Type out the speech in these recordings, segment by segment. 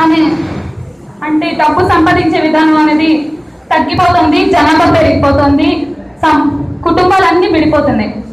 అని. అంటే డబ్బు సంపాదించే విధానం అనేది తగ్గిపోతుంది జనాభా పెరిగిపోతుంది సం- కుటుంబాలన్నీ విడిపోతున్నాయి.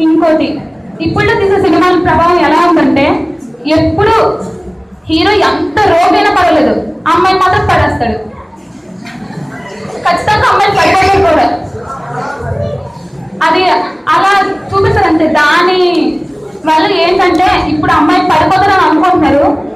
ఇంకోటి ఇప్పుడు తీసే సినిమాల ప్రభావం ఎలా ఉందంటే ఎప్పుడు హీరో ఎంత రోగైనా పడలేదు అమ్మాయి మాత్రం పడేస్తాడు. ఖచ్చితంగా అమ్మాయి పడిపోతాడు కూడా. అది అలా చూపిస్తారు అంతే దాని వల్ల ఏంటంటే ఇప్పుడు అమ్మాయి పడిపోతారని అనుకుంటున్నారు.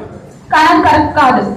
కానీ కరెక్ట్ కాదు.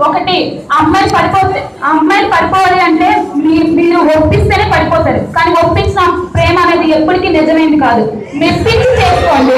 ఒకటి అమ్మాయి పడిపోతే అమ్మాయిలు పడిపోవాలి అంటే మీ- మీరు ఒప్పిస్తేనే పడిపోతారు. కానీ ఒప్పించిన ప్రేమ అనేది ఎప్పటికీ నిజమైంది కాదు. మెప్పించి చేసుకోండి.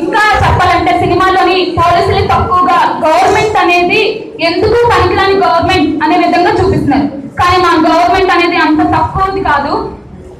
ఇంకా చెప్పాలంటే సినిమాలోని పోలీసులు తక్కువగా గవర్నమెంట్ అనేది ఎందుకు పనికిరాని గవర్నమెంట్ అనే విధంగా చూపిస్తున్నారు. కానీ మన గవర్నమెంట్ అనేది అంత తక్కువది కాదు.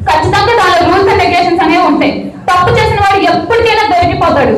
ఖచ్చితంగా దాని రూల్స్ అండ్ రెగ్యులేషన్స్ అనేవి ఉంటాయి. తప్పు చేసిన వాడు ఎప్పటికైనా దొరికిపోతాడు.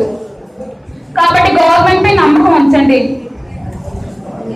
కాబట్టి గవర్నమెంట్ పై నమ్మకం ఉంచండి.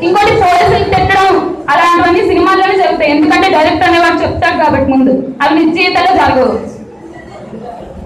ఇంకోటి పోలీసులు తిట్టడం అలాంటివన్నీ సినిమాల్లోనే జరుగుతాయి. ఎందుకంటే డైరెక్టర్ అనేవాడు చెప్తాడు కాబట్టి ముందు. అవి నిజ జీవితంలో జరగవు.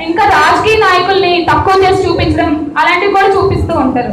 ఇంకా రాజకీయ నాయకుల్ని తక్కువ చేసి చూపించడం అలాంటివి కూడా చూపిస్తూ ఉంటారు.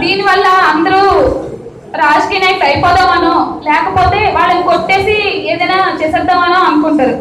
దీనివల్ల అందరూ రాజకీయ నాయకులు అయిపోదామనో లేకపోతే వాళ్ళని కొట్టేసి ఏదైనా చేసేద్దామనో అనుకుంటారు.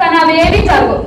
కానీ అవి ఏవి జరగవు.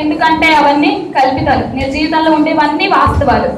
ఎందుకంటే అవన్నీ కల్పితాలు. నిజ జీవితంలో ఉండేవన్నీ వాస్తవాలు.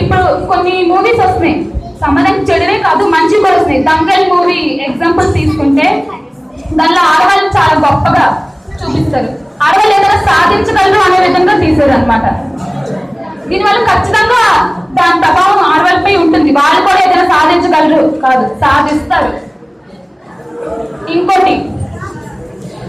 ఇప్పుడు కొన్ని మూవీస్ వస్తున్నాయి. సంబంధం చెడువే కాదు మంచి కూడా వస్తున్నాయి. దంగల్ మూవీ ఎగ్జాంపుల్ తీసుకుంటే దానిలో ఆడవాళ్ళు చాలా గొప్పగా చూపిస్తారు. ఆడవాళ్ళు ఏదైనా సాధించగలరు అనే విధంగా తీసారు అనమాట దీనివల్ల ఖచ్చితంగా దాని ప్రభావం ఆడవాళ్ళపై ఉంటుంది. వాళ్ళు కూడా ఏదైనా సాధించగలరు. కాదు సాధిస్తారు. ఇంకోటి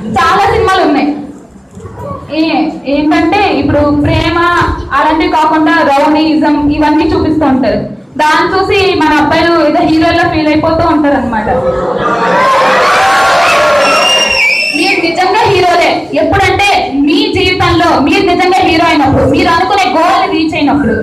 చాలా సినిమాలు ఉన్నాయి. ఏ- ఏంటంటే ఇప్పుడు ప్రేమ అలాంటివి కాకుండా రౌడీజం ఇవన్నీ చూపిస్తూ ఉంటారు. దాన్ని చూసి మన అబ్బాయిలు ఏదో హీరోల్లో ఫీల్ అయిపోతూ ఉంటారు అనమాట మీరు నిజంగా హీరోలే. ఎప్పుడంటే మీ జీవితంలో మీరు నిజంగా హీరో అయినప్పుడు మీరు అనుకునే లేనప్పుడు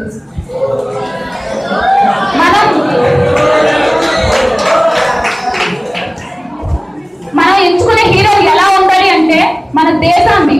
మనం మనం ఎంచుకునే హీరో ఎలా ఉండాలి అంటే మన దేశాన్ని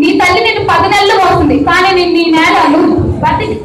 నీ తల్లి నిన్ను పది నెలలు మోస్తుంది కానీ నేను నీ నేల నువ్వు బతికి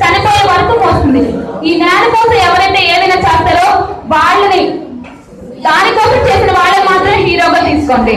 చనిపోయే వరకు మోస్తుంది. ఈ నేల కోసం ఎవరైతే ఏదైనా చేస్తారో వాళ్ళని దానికోసం చేసిన వాళ్ళని మాత్రమే హీరోగా తీసుకోండి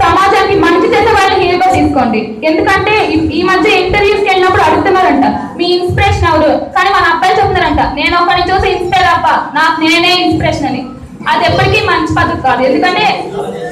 సమాజానికి మంచి చేసే వాళ్ళని హీరోగా తీసుకోండి. ఎందుకంటే ఈ- మధ్య ఇంటర్వ్యూస్కి వెళ్ళినప్పుడు అడుగుతున్నారంట మీ ఇన్స్పిరేషన్ ఎవరు? కానీ మన అబ్బాయి చెప్తున్నారంట నేను ఒకరిని చూసి ఇన్స్పైర్ అప్ప నాకు నేనే ఇన్స్పిరేషన్ అని. అది ఎప్పటికీ మంచి పద్ధతి కాదు. ఎందుకంటే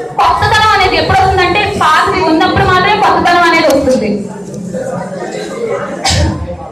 కొత్తతనం అనేది ఎప్పుడు వస్తుందంటే పాతది ఉన్నప్పుడు మాత్రమే కొత్తతనం అనేది వస్తుంది.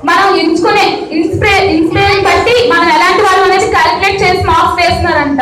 మనం ఎంచుకునే ఇన్స్పిరే ఇన్స్పిరేషన్ బట్టి మనం ఎలాంటి వాళ్ళు అనేది క్యాలిక్యులేట్ చేసి మార్క్స్ వేస్తున్నారంట.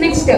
నెక్స్ట్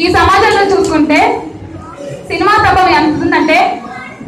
ఈ సమాజంలో చూసుకుంటే సినిమా ప్రభావం ఎంత ఉందంటే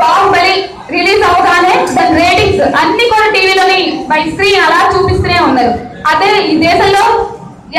బాహుబలి రిలీజ్ అవగానే దాని రేటింగ్స్ అన్ని కూడా టీవీలోని బై స్క్రీన్ అలా చూపిస్తూనే ఉన్నారు. అదే ఈ దేశంలో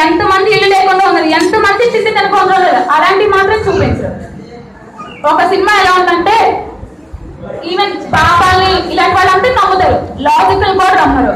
ఎంతమంది ఇల్లు లేకుండా ఉన్నారు ఎంతమంది చిత్తి తినకుండా ఉన్నారు అలాంటివి మాత్రం చూపించరు. ఒక సినిమా ఎలా ఉందంటే ఈవెన్ పాపాలని ఇలాంటి వాళ్ళంటే నమ్ముతారు లాజికల్ కూడా నమ్మరు.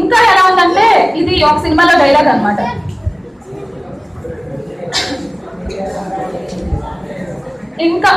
ఇంకా ఎలా ఉందంటే ఇది ఒక సినిమాలో డైలాగ్ అనమాట ఇంకా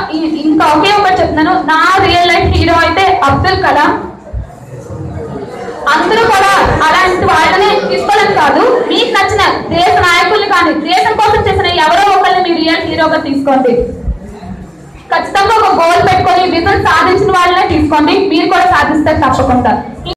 ఇంకా ఒకే ఒకటి చెప్తున్నాను. నా రియల్ లైఫ్ హీరో అయితే అబ్దుల్ కలాం. అందరూ కూడా అలాంటి వాళ్ళని తీసుకోలేదు కాదు. మీకు నచ్చిన దేశ నాయకుల్ని కానీ దేశం కోసం చేసిన ఎవరో ఒకరిని మీ రియల్ హీరోగా తీసుకోండి. ఖచ్చితంగా ఒక గోల్ పెట్టుకొని విజన్ సాధించిన వాళ్ళనే తీసుకోండి. మీరు కూడా సాధిస్తారు తప్పకుండా.